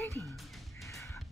morning.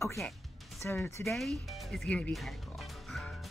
Okay, so today is to be kind of cool.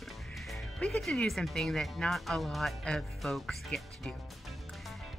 we get to do something that not a lot of folks get to do.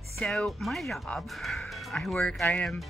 So my job, I work, I am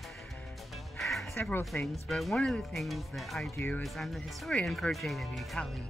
several things, but one of the things that I do is I'm the historian for JW Cali,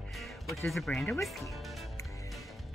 which is a brand of whiskey.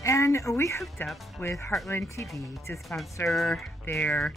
And we hooked up with Heartland TV to sponsor their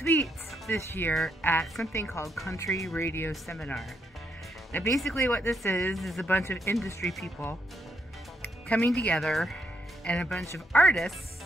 suites this year at something called Country Radio Seminar. Now basically what this is, is a bunch of industry people coming together and a bunch of artists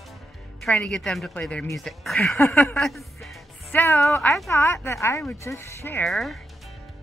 trying to get them to play their music. so I thought that I would just share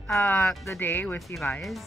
uh, the day with you guys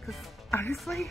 because honestly,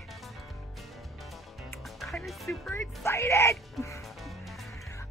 I'm kind of super excited.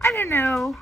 I don't know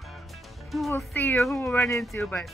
who we'll see or who we'll run into, but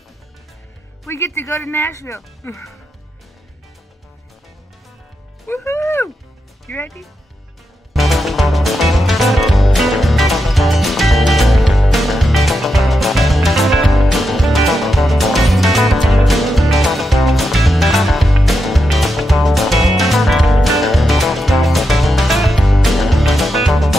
we get to go to Nashville. Woohoo! You ready?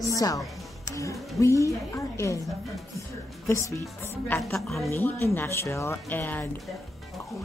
So, we are in the suites at the Omni in Nashville, and oh,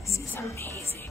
this is amazing.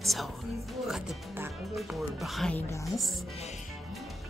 So, we got the backboard behind us,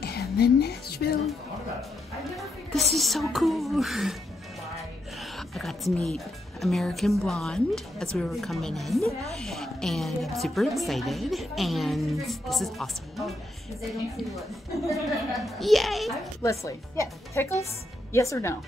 and then Nashville. This is so cool. I got to meet American Blonde as we were coming in, and I'm super excited, and this is awesome. Yay! Leslie. Yeah. Pickles? Yes or no?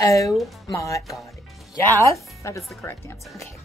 Oh my god. Yes! That is the correct answer. Okay.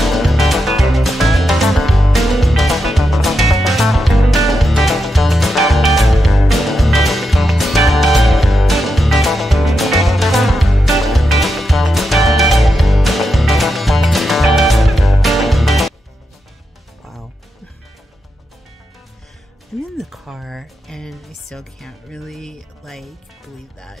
The car and I still can't really like believe that.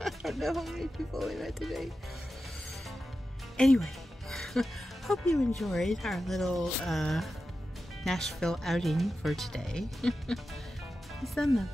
I don't know how many people we met today. Anyway, hope you enjoyed our little uh, Nashville outing for today. Send them.